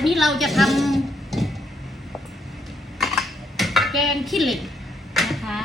วันนี้เราจะทำแกงขี้เหล็กนะคะ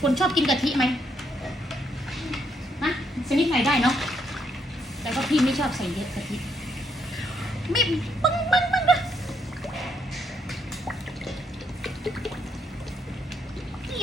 คนชอบกินกะทิไหมนะชนิดไหนได้เนาะแต่ว่าพี่ไม่ชอบใส่เยอะกะทิไม่ปึ้งปึ้งปึ้งนะ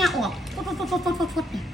นี่ยออกฟดฟดฟดฟดฟดฟดฟดเนี่ย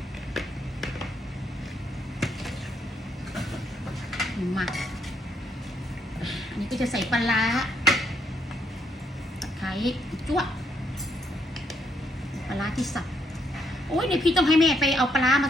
มาอั นนี้ก็จะใส่ปลาร้าตะไคร้จั่วปลาร้าที่สับ โอ้ยเดี๋ยวพี่ต้องให้แม่ไปเอาปลาร้ามา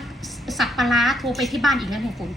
สับปลาร้าโทรไปที่บ้านอีกแล้วเนี่ยฝน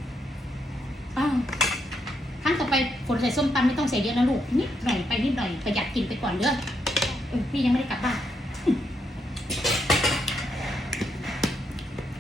อ้าวครั้งต่อไปฝนใส่ส้มตำไม่ต้องใส่เยอะนะลูกนิดหน่อยไปนิดหน่อยประหยัดกินไปก่อนเด้อเออพี่ยังไม่ได้กลับบ้าน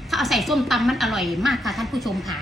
ถ้าเอาใส่ส้มตำมันอร่อยมากค่ะท่านผู้ชมค่ะ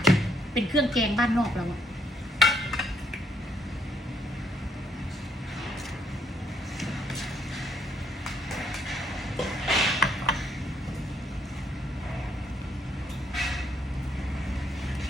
เป็นเครื่องแกงบ้านนอกเราอะ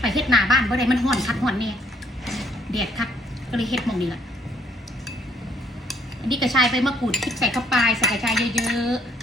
ไปเฮ็ดหน้าบ้านบ่ได้มันห่อนคัดห่อนเนี่ยแดดคัดก็เลยเฮ็ดหมองนี้แหละอันนี้กระชายไปมะกรูดพริกใส่เข้าไปใส่กระชายเยอะๆ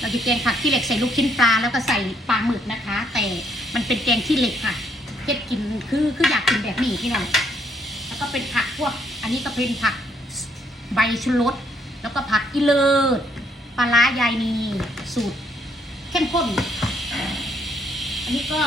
เราจะแกงผักขี้เหล็กใส่ลูกชิ้นปลาแล้วก็ใส่ปลาหมึกนะคะ แต่มันเป็นแกงขี้เหล็กค่ะเฮ็ดกินคือคืออยากกินแบบนี้พี่น้องแล้วก็เป็นผักพวก อันนี้ก็เป็นผักใบชุรส แล้วก็ผักอีเลิศปลาร้ายายนีสูตรเข้มข้น อันนี้ก็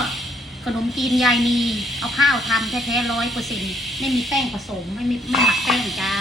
ขนมจีนยายนีเอาข้าวทำแท้ๆร้อยเปอร์เซ็นไม่มีแป้งผสมไม่มีไม่หมักแป้งจ้า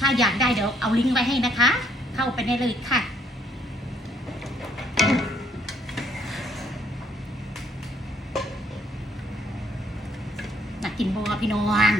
ถ้าอยากได้เดี๋ยวเอาลิงก์ไว้ให้นะคะ เข้าไปได้เลยค่ะ อยา กินบัวพี่น้อง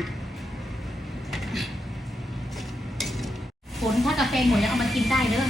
ฝนถ้ากาแฟหมดแล้วเอามากินได้เด้อ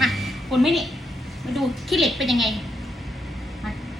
มาฝนไหมนี่ มาดูขี้เหล็กเป็นยังไง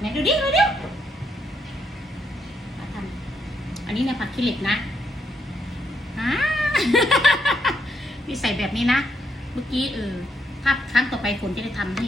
ไหนดูดิดูดิมาทำอันนี้เนี่ยผักขี้เหล็กนะอ่าพี่ใส่แบบนี้นะ เมื่อกี้เออถ้าครั้งต่อไปฝนจะได้ทำให้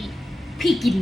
พี่กิน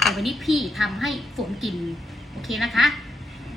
แต่วันนี้พี่ทำให้ฝนกิน โอเคนะคะ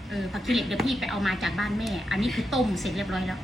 เออผักขี้เหล็กเดี๋ยวพี่ไปเอามาจากบ้านแม่ อันนี้คือต้มเสร็จเรียบร้อยแล้ว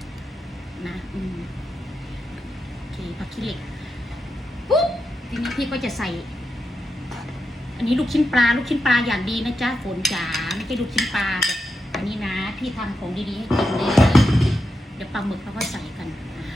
นะ อืมโอเคผักขี้เหล็กปุ๊บทีนี้พี่ก็จะใส่ อันนี้ลูกชิ้นปลาลูกชิ้นปลาอย่างดีนะจ๊ะฝนจ๋าไม่ใช่ลูกชิ้นปลาแบบอันนี้นะพี่ทำของดีๆให้กินเลยเดี๋ยวปลาหมึกเราก็ใส่กันอ่า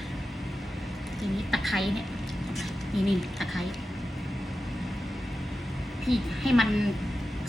ทีนี้ตะไคร้เนี่ยนี่นี่ตะไคร้พี่ให้มัน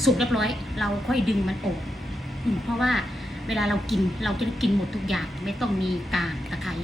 สุกเรียบร้อย เราค่อยดึงมันออกอืมเพราะว่าเวลาเรากินเราจะได้กินหมดทุกอย่างไม่ต้องมีกากตะไคร้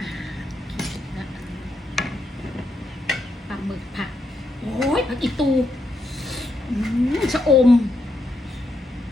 อ่าโอเคแล้ว ปลา หมึกผัก โอ้ยผักอีตูชะอม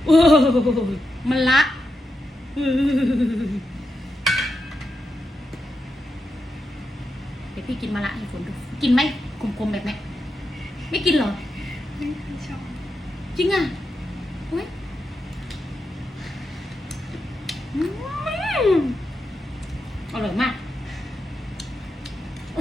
เออมันละเดี๋ยวพี่กินมะละให้ฝนดู กินไหมคมๆแบบนี้ไม่กินหรอไม่ชอบจริงอะเฮ้ยอร่อยมากโอ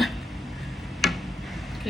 เค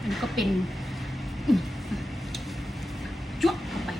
อันนี้ก็เป็นจุ๊บเข้าไป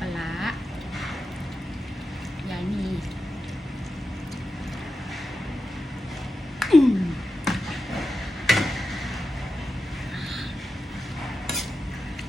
ปลาร้ายายมี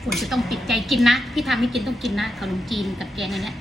ฝนจะต้องติดใจกินนะ พี่ทำให้กินต้องกินนะขนมจีนกับแกงอันเนี้ย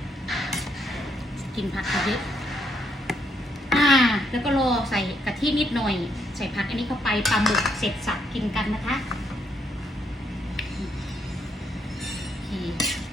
กินผักเยอะ แล้วก็รอใส่กะทินิดหน่อย ใส่ผักอันนี้เข้าไปปลาหมึกเสร็จสับกินกันนะคะ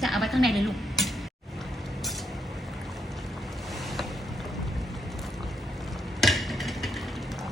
จะเอาไว้ข้างในเลยลูก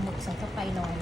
หมึกใส่เข้าไปหน่อย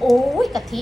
โอ้ยกะทิ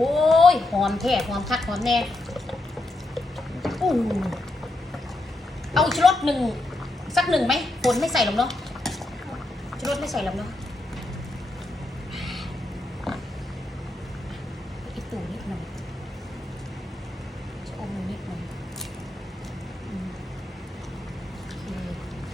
โอ้ยหอมแท้หอมคักหอมแน่อู้เอาชรสหนึ่งสักหนึ่งไหมฝนไม่ใส่หรอกเนาะชรสไม่ใส่หรอกเนาะอีกตู่นิดหน่อยจะอมนิดหน่อยอืมโอเค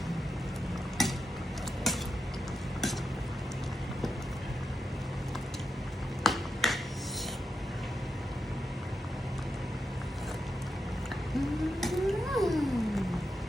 อื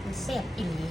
มันแซ่บอีหลี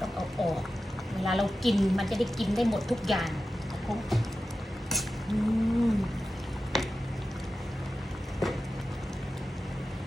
ต้องเอาออก เวลาเรากินมันจะได้กินได้หมดทุกอย่าง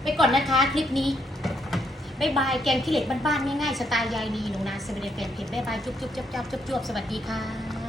ไปก่อนนะคะคลิปนี้บายบายแกงขี้เหล็กบ้านๆง่ายๆสไตล์ยายนีหนูนาเซเว่นแฟนเพจบายบายจุ๊บจุ๊บจับจับจุ๊บจุ๊บสวัสดีค่ะ